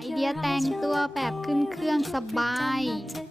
ไอเดียแต่งตัวแบบขึ้นเครื่องสบาย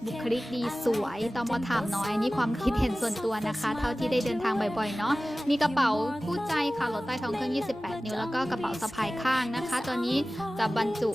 บุคลิกดีสวยตอมอถามน้อยนี่ความคิดเห็นส่วนตัวนะคะ เท่าที่ได้เดินทางบ่อยๆเนาะมีกระเป๋าคู่ใจค่ะรถใต้ท้องเครื่อง 28 นิ้ว แล้วก็กระเป๋าสะพายข้างนะคะตัวนี้จะบรรจุ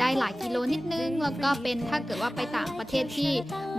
ได้หลายกิโลนิดนึง แล้วก็เป็นถ้าเกิดว่าไปต่างประเทศที่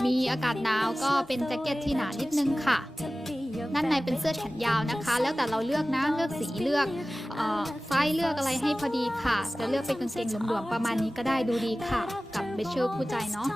มีอากาศหนาวก็เป็นแจ็คเก็ตที่หนานิดนึงค่ะ ด้านในเป็นเสื้อแขนยาวนะคะ แล้วแต่เราเลือกนะเลือกสีเลือกอไซส์เลือกอะไรให้พอดีค่ะ จะเลือกเป็นกางเกงหลวมๆประมาณนี้ก็ได้ดูดีค่ะ กับเบเชอร์คู่ใจเนาะ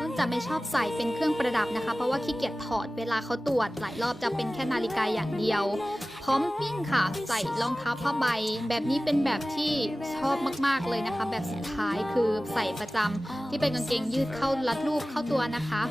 นุ่นจะไม่ชอบใส่เป็นเครื่องประดับนะคะ เพราะว่าขี้เกียจถอดเวลาเขาตรวจหลายรอบจะเป็นแค่นาฬิกาอย่างเดียว พร้อมปิ้งค่ะ ใส่รองเท้าผ้าใบ แบบนี้เป็นแบบที่ชอบมากๆเลยนะคะ แบบสุดท้ายคือใส่ประจำที่เป็นกางเกงยืดเข้ารัดรูปเข้าตัวนะคะ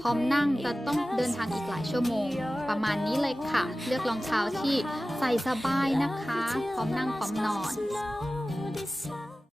พร้อมนั่งจะต้องเดินทางอีกหลายชั่วโมง ประมาณนี้เลยค่ะ เลือกรองเท้าที่ใส่สบายนะคะ พร้อมนั่งพร้อมนอน